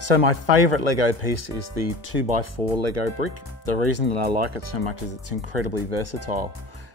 So my favourite Lego piece is the 2x4 Lego brick. The reason that I like it so much is it's incredibly versatile.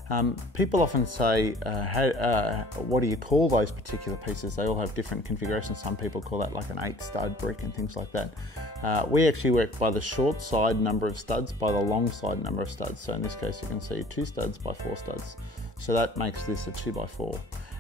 Um, people often say, uh, how, uh, what do you call those particular pieces? They all have different configurations. Some people call that like an eight stud brick and things like that. Uh, we actually work by the short side number of studs by the long side number of studs. So in this case, you can see two studs by four studs. So that makes this a two by four.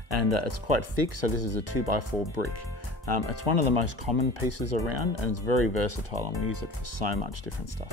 And uh, it's quite thick, so this is a two by four brick. Um, it's one of the most common pieces around and it's very versatile and we use it for so much different stuff.